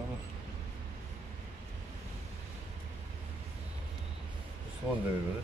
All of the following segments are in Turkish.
ama. Osmanlı devirleri.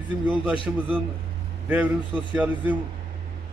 Bizim yoldaşımızın devrim, sosyalizm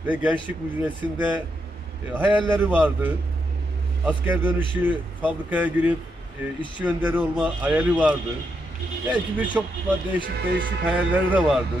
ve gençlik mücadelesinde e, hayalleri vardı. Asker dönüşü fabrikaya girip e, işçi önderi olma hayali vardı. Belki birçok değişik değişik hayalleri de vardı.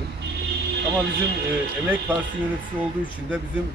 Ama bizim e, Emek Partisi yöneticisi olduğu için de bizim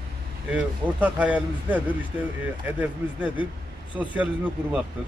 e, ortak hayalimiz nedir? İşte e, hedefimiz nedir? Sosyalizmi kurmaktır.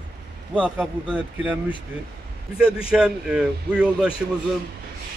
Muhakkak buradan etkilenmişti. Bize düşen e, bu yoldaşımızın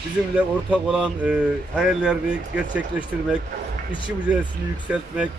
bizimle ortak olan e, hayallerini gerçekleştirmek, işçi mücadelesini yükseltmek,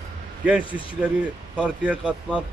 genç işçileri partiye katmak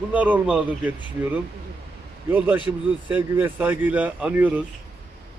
bunlar olmalıdır diye düşünüyorum. Yoldaşımızı sevgi ve saygıyla anıyoruz.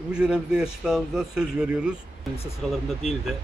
Mücadelemizde yaşadığımızda söz veriyoruz. lise sıralarında değil de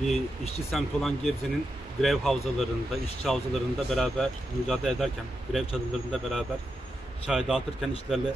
bir işçi semti olan Gebze'nin grev havzalarında, işçi havzalarında beraber mücadele ederken, grev çadırlarında beraber çay dağıtırken işlerle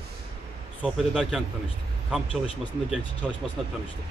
sohbet ederken tanıştık. Kamp çalışmasında, gençlik çalışmasında tanıştık.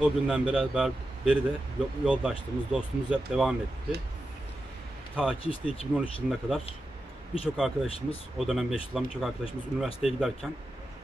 O günden beraber beri de yo- yoldaşlığımız, dostluğumuz hep devam etti. Ta ki işte 2013 yılına kadar birçok arkadaşımız, o dönem meşhur olan birçok arkadaşımız üniversiteye giderken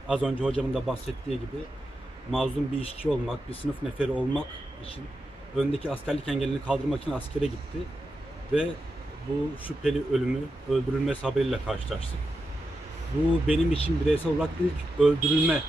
az önce hocamın da bahsettiği gibi mazlum bir işçi olmak, bir sınıf neferi olmak için öndeki askerlik engelini kaldırmak için askere gitti ve bu şüpheli ölümü, öldürülmesi haberiyle karşılaştık. Bu benim için bireysel olarak ilk öldürülme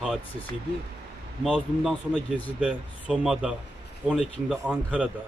hadisesiydi. Mazlum'dan sonra Gezi'de, Soma'da, 10 Ekim'de Ankara'da,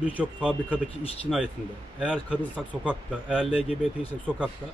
birçok fabrikadaki iş cinayetinde, eğer kadınsak sokakta, eğer LGBT ise sokakta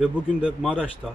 ve bugün de Maraş'ta,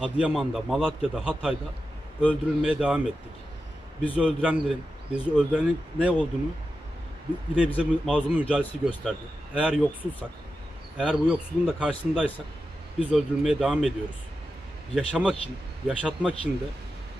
Adıyaman'da, Malatya'da, Hatay'da öldürülmeye devam ettik. Bizi öldürenlerin, bizi öldürenin ne olduğunu yine bize mazlumun mücadelesi gösterdi. Eğer yoksulsak, eğer bu yoksulluğun da karşısındaysak biz öldürülmeye devam ediyoruz. Yaşamak için, yaşatmak için de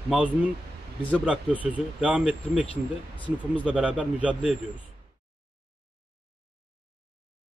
mazlumun bize bıraktığı sözü devam ettirmek için de sınıfımızla beraber mücadele ediyoruz.